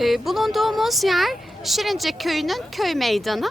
Ee, bulunduğumuz yer Şirince Köyü'nün köy meydanı.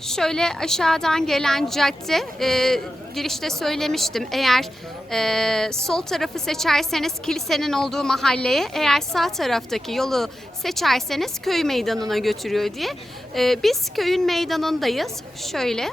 Şöyle aşağıdan gelen cadde, e, girişte söylemiştim. Eğer e, sol tarafı seçerseniz kilisenin olduğu mahalleye, eğer sağ taraftaki yolu seçerseniz köy meydanına götürüyor diye. E, biz köyün meydanındayız. Şöyle.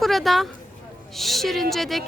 Burada Şirince'de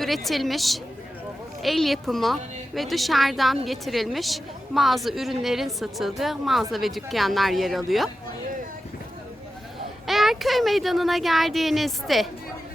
üretilmiş el yapımı ve dışarıdan getirilmiş mağaza ürünlerin satıldığı mağaza ve dükkanlar yer alıyor. Eğer köy meydanına geldiğinizde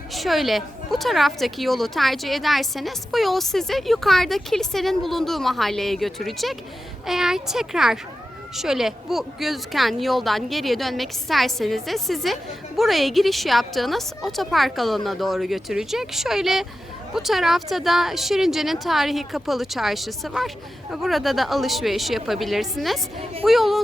şöyle bu taraftaki yolu tercih ederseniz bu yol sizi yukarıda kilisenin bulunduğu mahalleye götürecek. Eğer tekrar şöyle bu gözüken yoldan geriye dönmek isterseniz de sizi buraya giriş yaptığınız otopark alanına doğru götürecek. Şöyle bu tarafta da Şirince'nin tarihi kapalı çarşısı var. Burada da alışveriş yapabilirsiniz. Bu yolun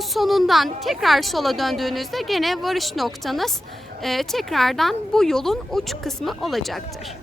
sonundan tekrar sola döndüğünüzde gene varış noktanız e, tekrardan bu yolun uç kısmı olacaktır.